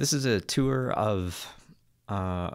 This is a tour of uh,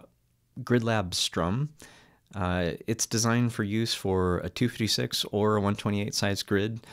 GridLab Strum. Uh, it's designed for use for a 256 or a 128 size grid.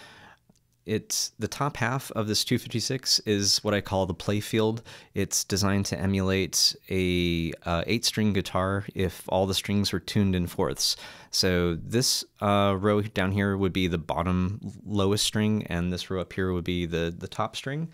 It's the top half of this 256 is what I call the playfield. It's designed to emulate a uh, eight string guitar if all the strings were tuned in fourths. So this uh, row down here would be the bottom lowest string, and this row up here would be the the top string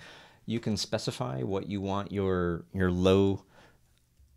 you can specify what you want your your low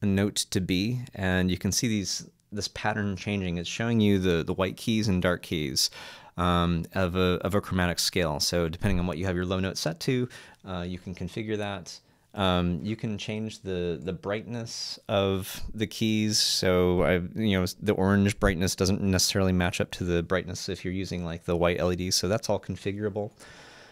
note to be, and you can see these this pattern changing. It's showing you the the white keys and dark keys. Um, of, a, of a chromatic scale. So depending on what you have your low note set to, uh, you can configure that. Um, you can change the the brightness of the keys. So I, you know, the orange brightness doesn't necessarily match up to the brightness if you're using like the white LEDs. So that's all configurable.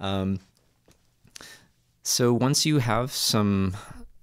Um, so once you have some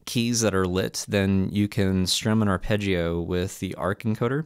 keys that are lit, then you can strum an arpeggio with the arc encoder.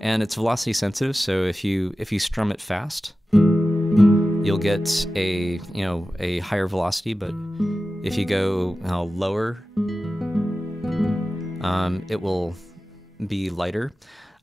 And it's velocity sensitive, so if you if you strum it fast, you'll get a you know a higher velocity. But if you go uh, lower, um, it will be lighter.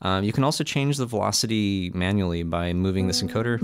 Um, you can also change the velocity manually by moving this encoder.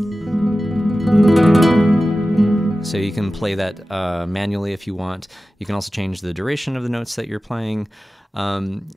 So you can play that uh, manually if you want. You can also change the duration of the notes that you're playing. Um,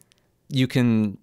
you can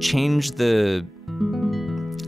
change the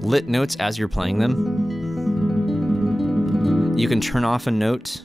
lit notes as you're playing them. You can turn off a note.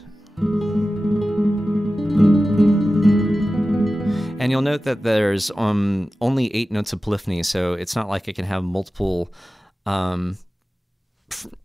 And you'll note that there's um, only eight notes of polyphony, so it's not like it can have multiple um,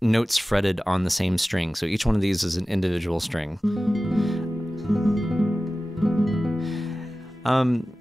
notes fretted on the same string. So each one of these is an individual string. Um,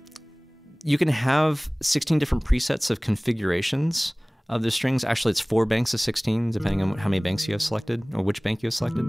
you can have 16 different presets of configurations of the strings. Actually, it's four banks of 16, depending on how many banks you have selected or which bank you have selected.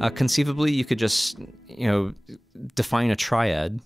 Uh, conceivably, you could just, you know, define a triad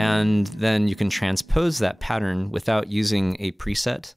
and then you can transpose that pattern without using a preset.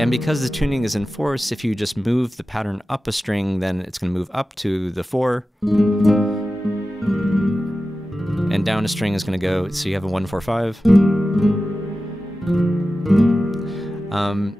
And because the tuning is in fourths, if you just move the pattern up a string, then it's going to move up to the four. And down a string is going to go, so you have a one, four, five. Um,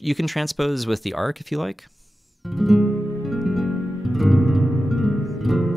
you can transpose with the arc if you like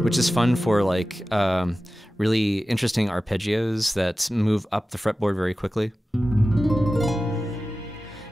which is fun for like um, really interesting arpeggios that move up the fretboard very quickly.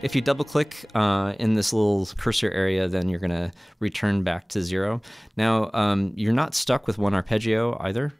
If you double click uh, in this little cursor area, then you're gonna return back to zero. Now, um, you're not stuck with one arpeggio either.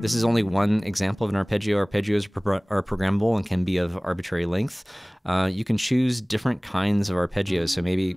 This is only one example of an arpeggio. Arpeggios are programmable and can be of arbitrary length. Uh, you can choose different kinds of arpeggios. So maybe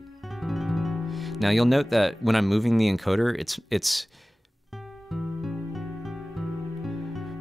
now you'll note that when I'm moving the encoder, it's it's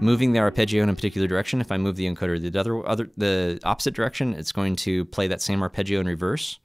moving the arpeggio in a particular direction. If I move the encoder the other other the opposite direction, it's going to play that same arpeggio in reverse.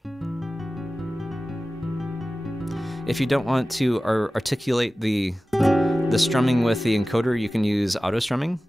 If you don't want to ar articulate the the strumming with the encoder, you can use auto strumming.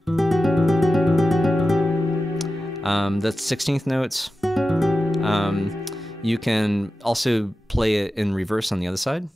Um, the 16th notes. Um, you can also play it in reverse on the other side.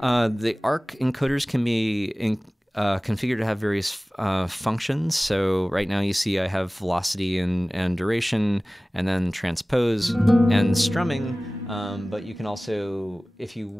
Uh, the arc encoders can be in, uh, configured to have various uh, functions. So right now you see I have velocity and, and duration, and then transpose and strumming. Um, but you can also, if you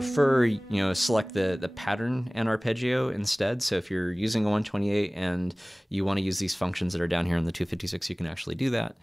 prefer, you know, select the, the pattern and arpeggio instead. So if you're using a 128 and you want to use these functions that are down here in the 256, you can actually do that.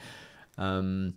Um,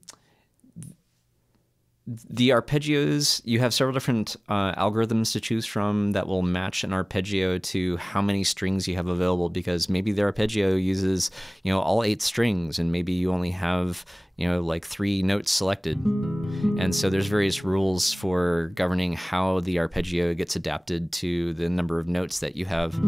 the arpeggios, you have several different uh, algorithms to choose from that will match an arpeggio to how many strings you have available because maybe the arpeggio uses, you know, all eight strings and maybe you only have, you know, like three notes selected. And so there's various rules for governing how the arpeggio gets adapted to the number of notes that you have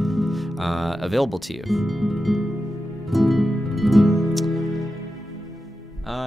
uh, available to you.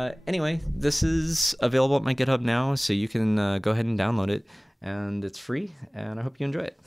Uh, anyway, this is available at my GitHub now, so you can uh, go ahead and download it, and it's free, and I hope you enjoy it.